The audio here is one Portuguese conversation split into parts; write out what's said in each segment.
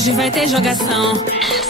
hoje vai ter jogação.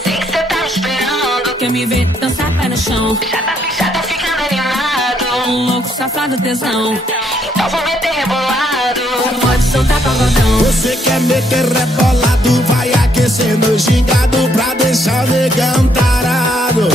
Sei que cê tá esperando. Quer me ver dançar pé no chão. Já tá, já tá ficando animado. Um louco safado tesão. Então vou meter rebolado. Pode soltar pagodão. Você quer meter rebolado? Vai aquecendo gingado pra deixar o negão tarado.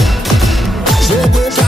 Jogou pra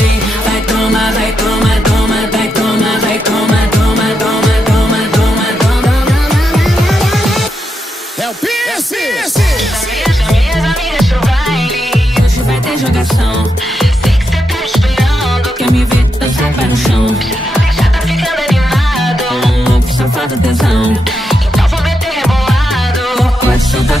pagodão. Então vou meter rebolado. Vou pode sentar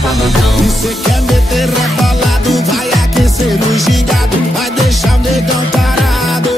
E cê quer meter rebolado? Vai aquecer no gingado. Vai deixar o negão parado.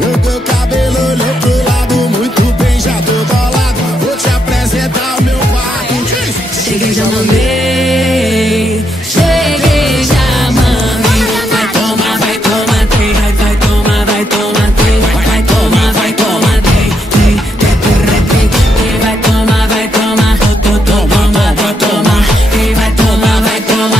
Eu teu cabelo olhou pro lado. Muito bem, já tô colado. Vou te apresentar o meu quarto. Cheguei já mamei.